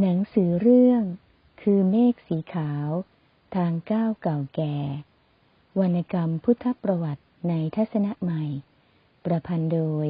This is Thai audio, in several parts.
หนังสือเรื่อง คือเมฆสีขาว ทางก้าวเก่าแก่ วรรณกรรมพุทธประวัติในทัศนะใหม่ ประพันธ์โดย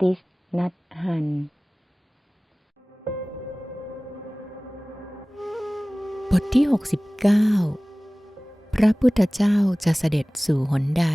ติสนัทฮัน บทที่ 69 พระพุทธเจ้าจะเสด็จสู่หนใด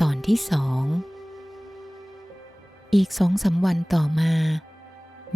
ตอนที่สอง อีกสองสามวันต่อมา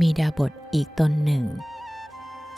มีดาบทอีกตนหนึ่ง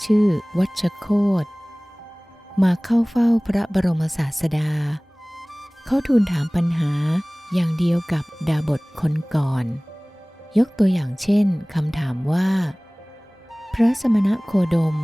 ชื่อวัชโคตมาเข้าเฝ้าพระบรมศาสดา เขาทูลถามปัญหาอย่างเดียวกับดาบทคนก่อน ยกตัวอย่างเช่นคำถามว่า พระสมณะโคดม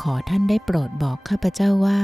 ขอท่านได้โปรดบอกข้าพเจ้าว่า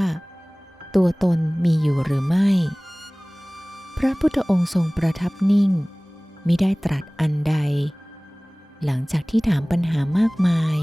ตัวตนมีอยู่หรือไม่ พระพุทธองค์ทรงประทับนิ่งมิได้ตรัสอันใด หลังจากที่ถามปัญหามากมาย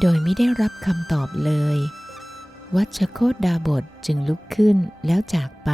โดยไม่ได้รับคำตอบเลย วัชโคตดาบทจึงลุกขึ้นแล้วจากไป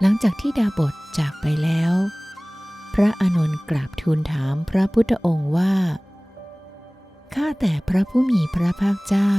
หลังจากที่ดาบทจากไปแล้ว พระอานนท์กราบทูลถามพระพุทธองค์ว่า ข้าแต่พระผู้มีพระภาคเจ้า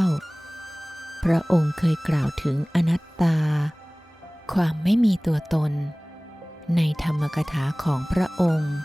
พระองค์เคยกล่าวถึงอนัตตา ความไม่มีตัวตน ในธรรมกถาของพระองค์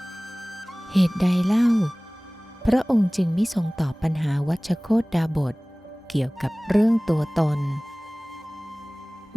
เหตุใดเล่า พระองค์จึงไม่ทรงตอบปัญหาวัชโคตดาบท เกี่ยวกับเรื่องตัวตน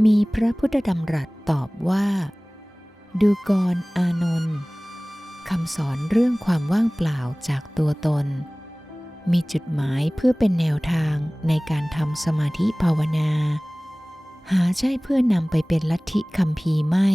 มีพระพุทธดำรัสตอบว่า ดูกรอานนท์คำสอนเรื่องความว่างเปล่าจากตัวตน มีจุดหมายเพื่อเป็นแนวทางในการทำสมาธิภาวนา หาใช่เพื่อนำไปเป็นลัทธิคัมภีไม่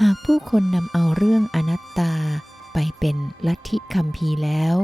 หากผู้คนนำเอาเรื่องอนัตตา ไปเป็นลัทธิคัมภีร์แล้ว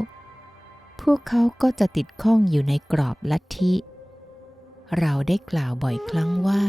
พวกเขาก็จะติดข้องอยู่ในกรอบลัทธิ เราได้กล่าวบ่อยครั้งว่า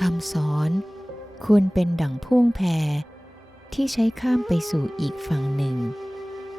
คำสอนควรเป็นดั่งพ่วงแพรที่ใช้ข้ามไปสู่อีกฝั่งหนึ่ง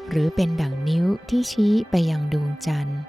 หรือเป็นดั่งนิ้วที่ชี้ไปยังดวงจันทร์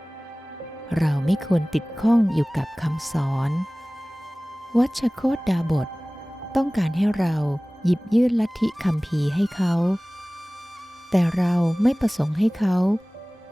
เราไม่ควรติดข้องอยู่กับคำสอน วัชโคตดาบท ต้องการให้เราหยิบยื่นลัทธิคัมภีให้เขา แต่เราไม่ประสงค์ให้เขา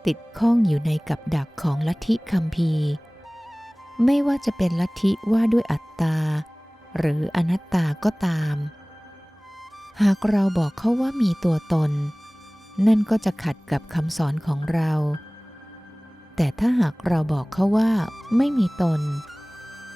ติดข้องอยู่ในกับดักของลัทธิคัมภีร์ ไม่ว่าจะเป็นลัทธิว่าด้วยอัตตา หรืออนัตตาก็ตาม หากเราบอกเขาว่ามีตัวตน นั่นก็จะขัดกับคำสอนของเรา แต่ถ้าหากเราบอกเขาว่าไม่มีตน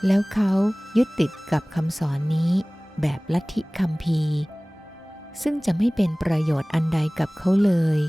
แล้วเขายึดติดกับคำสอนนี้แบบลัทธิคัมภีร์ ซึ่งจะไม่เป็นประโยชน์อันใดกับเขาเลย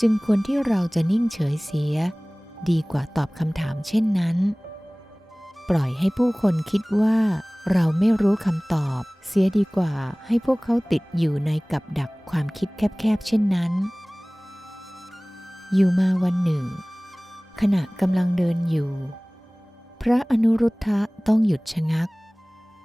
จึงควรที่เราจะนิ่งเฉยเสีย ดีกว่าตอบคำถามเช่นนั้น ปล่อยให้ผู้คนคิดว่าเราไม่รู้คำตอบ เสียดีกว่าให้พวกเขาติดอยู่ในกับดักความคิดแคบๆเช่นนั้น อยู่มาวันหนึ่ง ขณะกำลังเดินอยู่ พระอนุรุทธะต้องหยุดชะงัก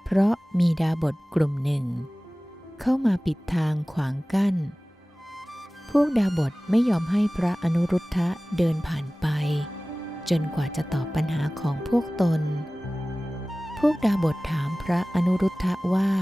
เพราะมีดาบทกลุ่มหนึ่ง เข้ามาปิดทางขวางกั้น พวกดาบทไม่ยอมให้พระอนุรุทธะเดินผ่านไป จนกว่าจะตอบปัญหาของพวกตน พวกดาบทถามพระอนุรุทธะว่า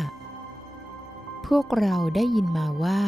พวกเราได้ยินมาว่า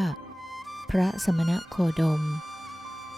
พระสมณะโคดม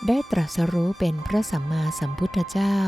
ได้ตรัสรู้เป็นพระสัมมาสัมพุทธเจ้า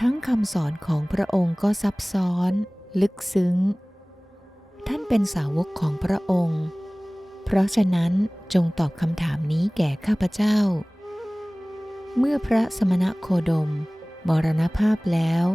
ทั้งคำสอนของพระองค์ก็ซับซ้อน ลึกซึ้ง ท่านเป็นสาวกของพระองค์ เพราะฉะนั้นจงตอบคำถามนี้แก่ข้าพเจ้า เมื่อพระสมณะโคดมมรณภาพแล้ว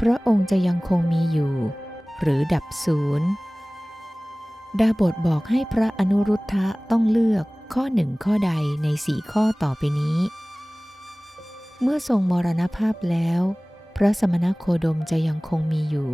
พระองค์จะยังคงมีอยู่ หรือดับศูนย์ดาบทบอกให้พระอนุรุทธะต้องเลือกข้อหนึ่งข้อใดในสี่ข้อต่อไปนี้ เมื่อทรงมรณภาพแล้ว พระสมณโคดมจะยังคงมีอยู่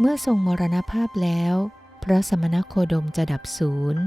เมื่อทรงมรณภาพแล้ว พระสมณโคดมจะดับศูนย์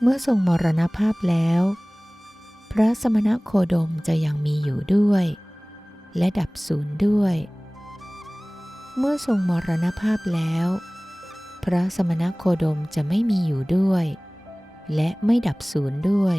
เมื่อทรงมรณภาพแล้ว พระสมณโคดมจะยังมีอยู่ด้วย และดับศูนย์ด้วย เมื่อทรงมรณภาพแล้ว พระสมณโคดมจะไม่มีอยู่ด้วย และไม่ดับศูนย์ด้วย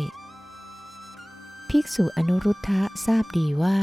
ภิกษุอนุรุทธะทราบดีว่า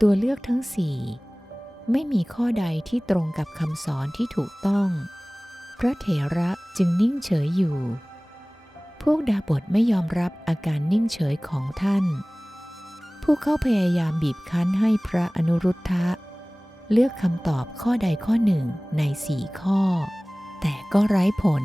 ตัวเลือกทั้งสี่ ไม่มีข้อใดที่ตรงกับคำสอนที่ถูกต้อง พระเถระจึงนิ่งเฉยอยู่ พวกดาบทไม่ยอมรับอาการนิ่งเฉยของท่านพวกเข้าพยายามบีบคั้นให้พระอนุรุทธะ เลือกคำตอบข้อใดข้อหนึ่งในสี่ข้อ แต่ก็ไร้ผล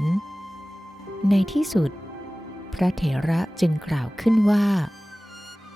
ในที่สุด พระเถระจึงกล่าวขึ้นว่า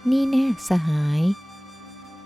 นี่แน่สหาย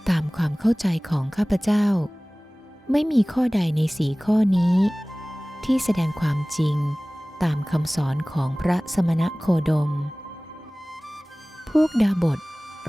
ตามความเข้าใจของข้าพเจ้า ไม่มีข้อใดในสีข้อนี้ ที่แสดงความจริงตามคำสอนของพระสมณะโคดม พวกดาบท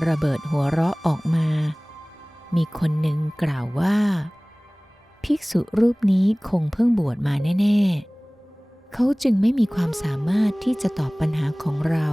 ระเบิดหัวเราะออกมา มีคนหนึ่งกล่าวว่า ภิกษุรูปนี้คงเพิ่งบวชมาแน่ ๆ เขาจึงไม่มีความสามารถที่จะตอบปัญหาของเรา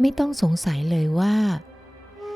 ไม่ต้องสงสัยเลยว่า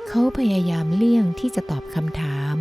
เขาพยายามเลี่ยงที่จะตอบคำถาม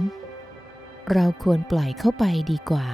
เราควรปล่อยเข้าไปดีกว่า